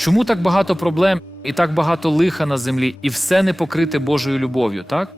Чому так багато проблем і так багато лиха на землі, і все не покрите Божою любов'ю, так?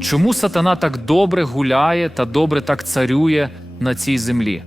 Чому сатана так добре гуляє та добре так царює на цій землі?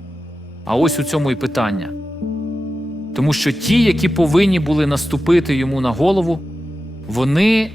А ось у цьому і питання. Тому що ті, які повинні були наступити йому на голову, вони,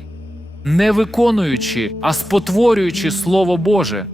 не виконуючи, а спотворюючи Слово Боже,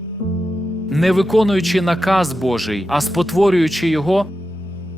не виконуючи наказ Божий, а спотворюючи його,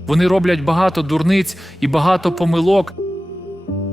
вони роблять багато дурниць і багато помилок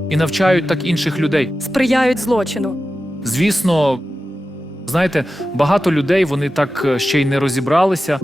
і навчають так інших людей. сприяють злочину. Звісно, знаєте, багато людей вони так е, ще й не розібралися,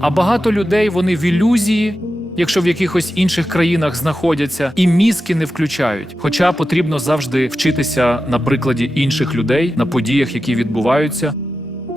а багато людей вони в ілюзії, якщо в якихось інших країнах знаходяться, і мізки не включають. Хоча потрібно завжди вчитися на прикладі інших людей, на подіях, які відбуваються.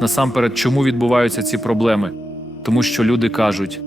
Насамперед, чому відбуваються ці проблеми? Тому що люди кажуть: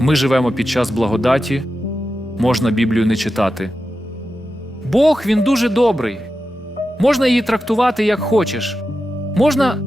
ми живемо під час благодаті, можна Біблію не читати. Бог він дуже добрий. Можна її трактувати як хочеш. Можна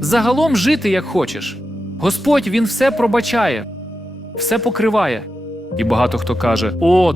загалом жити як хочеш. Господь він все пробачає, все покриває. І багато хто каже: О,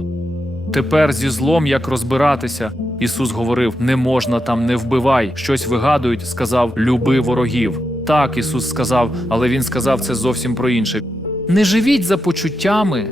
тепер зі злом як розбиратися. Ісус говорив: не можна там, не вбивай. Щось вигадують, сказав люби ворогів. Так, Ісус сказав, але Він сказав це зовсім про інше. Не живіть за почуттями,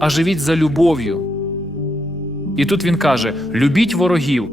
а живіть за любов'ю. І тут він каже: любіть ворогів,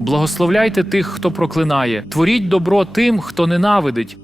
благословляйте тих, хто проклинає, творіть добро тим, хто ненавидить.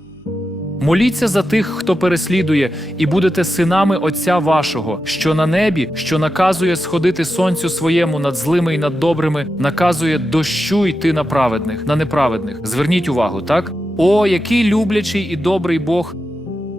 Моліться за тих, хто переслідує, і будете синами Отця вашого, що на небі, що наказує сходити сонцю своєму над злими і над добрими, наказує дощу йти на праведних, на неправедних. Зверніть увагу, так? О, який люблячий і добрий Бог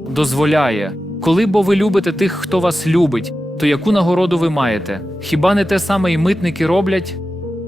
дозволяє. Коли бо ви любите тих, хто вас любить, то яку нагороду ви маєте? Хіба не те саме і митники роблять?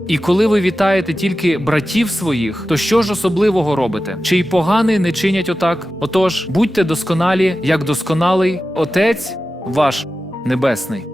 І коли ви вітаєте тільки братів своїх, то що ж особливого робите? Чи й поганий не чинять отак? Отож, будьте досконалі, як досконалий Отець ваш Небесний.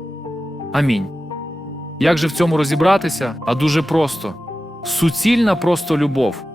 Амінь. Як же в цьому розібратися? А дуже просто. Суцільна просто любов.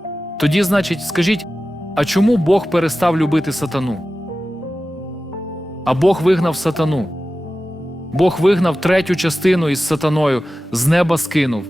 Тоді, значить, скажіть, а чому Бог перестав любити сатану? А Бог вигнав сатану. Бог вигнав третю частину із сатаною, з неба скинув.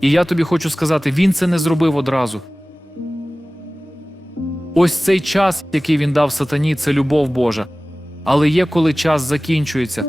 І я тобі хочу сказати, він це не зробив одразу. Ось цей час, який він дав сатані, це любов Божа. Але є коли час закінчується.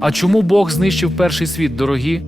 А чому Бог знищив перший світ, дорогі?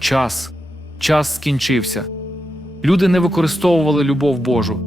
Час. Час скінчився. Люди не використовували любов Божу.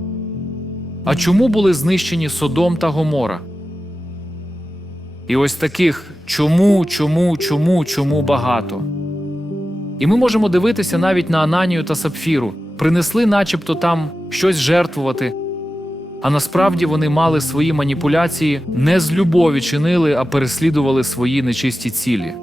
А чому були знищені Содом та Гомора? І ось таких чому, чому, чому, чому багато. І ми можемо дивитися навіть на Ананію та Сапфіру. Принесли начебто там щось жертвувати, а насправді вони мали свої маніпуляції не з любові чинили, а переслідували свої нечисті цілі.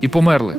І померли.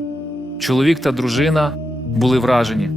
Чоловік та дружина були вражені.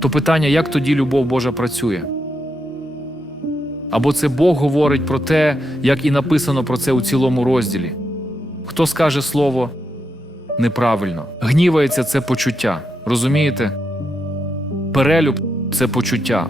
То питання, як тоді любов Божа працює? Або це Бог говорить про те, як і написано про це у цілому розділі. Хто скаже слово неправильно, гнівається це почуття. Розумієте? Перелюб це почуття.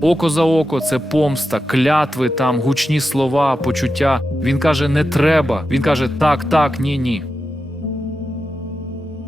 Око за око це помста, клятви, там, гучні слова, почуття. Він каже, не треба. Він каже так, так, ні, ні.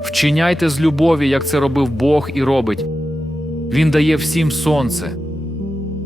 Вчиняйте з любові, як це робив Бог і робить. Він дає всім сонце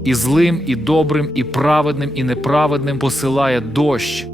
і злим, і добрим, і праведним, і неправедним посилає дощ.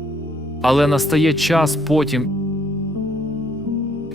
Але настає час потім,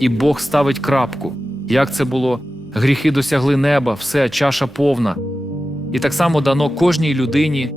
і Бог ставить крапку. Як це було? Гріхи досягли неба, все, чаша повна. І так само дано кожній людині,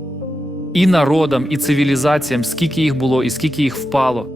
і народам, і цивілізаціям, скільки їх було, і скільки їх впало.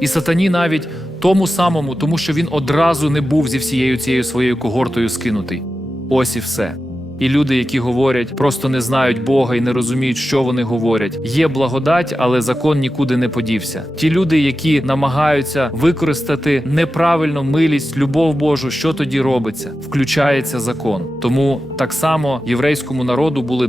І сатані навіть тому самому, тому що він одразу не був зі всією цією своєю когортою скинутий. Ось і все. І люди, які говорять, просто не знають Бога і не розуміють, що вони говорять. Є благодать, але закон нікуди не подівся. Ті люди, які намагаються використати неправильно милість, любов Божу, що тоді робиться? Включається закон. Тому так само єврейському народу були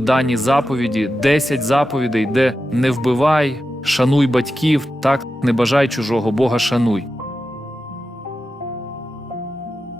дані заповіді, 10 заповідей, де не вбивай, шануй батьків, так не бажай чужого Бога шануй.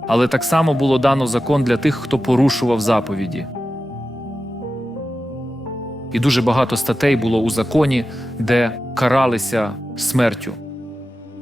Але так само було дано закон для тих, хто порушував заповіді. і дуже багато статей було у законі, де каралися смертю.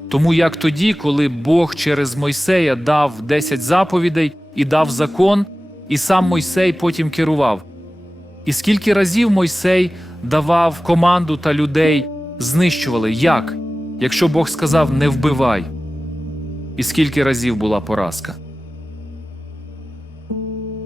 Тому як тоді, коли Бог через Мойсея дав 10 заповідей і дав закон, і сам Мойсей потім керував. І скільки разів Мойсей давав команду та людей знищували, як? Якщо Бог сказав не вбивай. І скільки разів була поразка.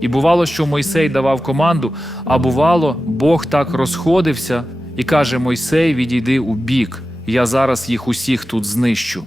І бувало, що Мойсей давав команду, а бувало, Бог так розходився і каже: Мойсей, відійди у бік, я зараз їх усіх тут знищу.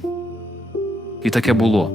І таке було.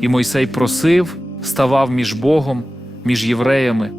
І Мойсей просив, ставав між Богом, між євреями.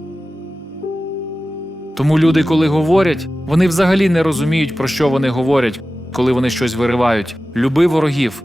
Тому люди, коли говорять, вони взагалі не розуміють, про що вони говорять, коли вони щось виривають. Люби ворогів.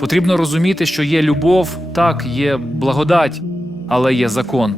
Потрібно розуміти, що є любов, так, є благодать, але є закон.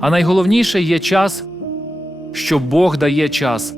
А найголовніше є час, що Бог дає час.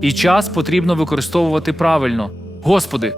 І час потрібно використовувати правильно. Господи,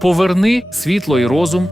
поверни світло і розум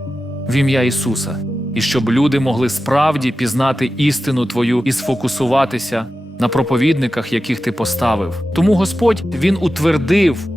в ім'я Ісуса, і щоб люди могли справді пізнати істину Твою і сфокусуватися на проповідниках, яких ти поставив. Тому Господь Він утвердив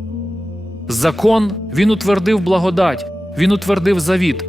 закон, Він утвердив благодать, Він утвердив завіт.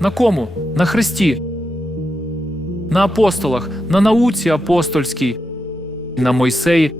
На кому? На Христі, на апостолах, на науці апостольській, на Мойсеї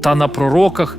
та на пророках,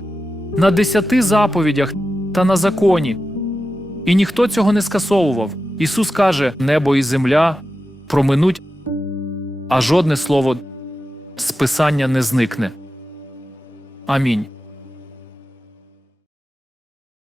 на десяти заповідях та на законі. І ніхто цього не скасовував. Ісус каже: небо і земля проминуть, а жодне слово з Писання не зникне. Амінь.